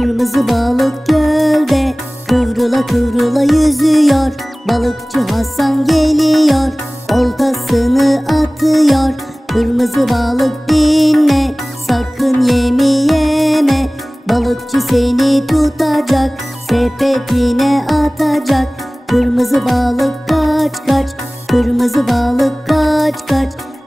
Kırmızı balık gölde. Kıvrıla kıvrıla yüzüyor. Balıkçı Hasan geliyor. Oltasını atıyor. Kırmızı balık dinle. Sakın yemi yeme. Balıkçı seni tutacak. Sepetine atacak. Kırmızı balık kaç kaç. Kırmızı balık kaç kaç.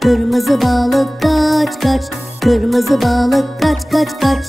Kırmızı balık kaç kaç. Kırmızı balık kaç kaç kaç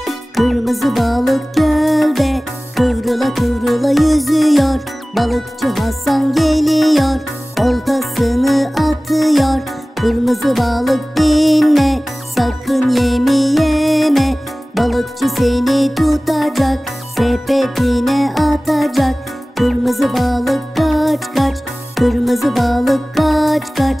Kırmızı balık gölde Kıvrıla kıvrıla yüzüyor. Balıkçı Hasan geliyor Oltasını atıyor. Kırmızı balık dinle Sakın yemi yeme. Balıkçı seni tutacak Sepetine atacak. Kırmızı balık kaç kaç Kırmızı balık kaç kaç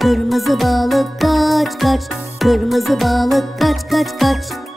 Kırmızı balık kaç kaç Kırmızı balık kaç kaç kaç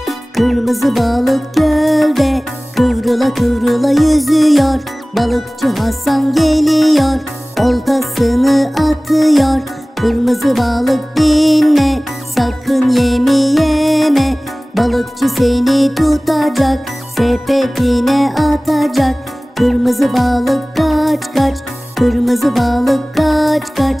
Kırmızı balık gölde Kıvrıla kıvrıla yüzüyor. Balıkçı Hasan geliyor Oltasını atıyor. Kırmızı balık dinle Sakın yemi yeme. Balıkçı seni tutacak Sepetine atacak. Kırmızı balık kaç kaç Kırmızı balık kaç kaç.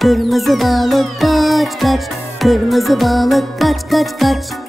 Kırmızı balık kaç kaç Kırmızı balık kaç kaç kaç